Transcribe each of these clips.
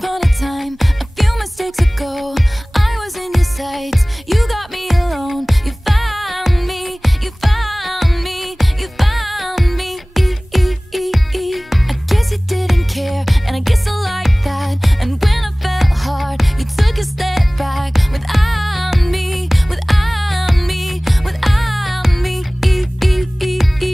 upon a time, a few mistakes ago, I was in your sights. You got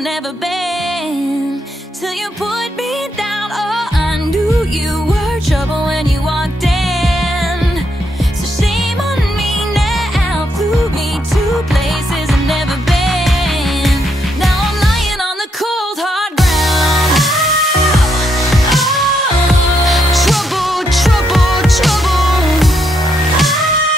never been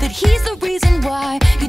that he's the reason why you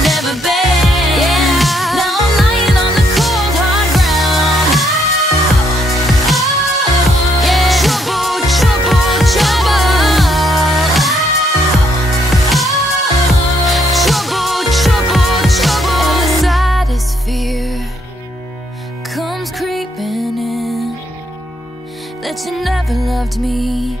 that you never loved me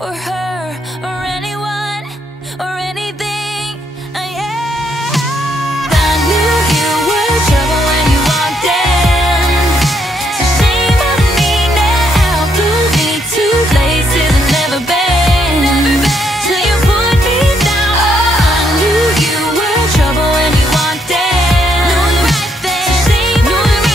or her or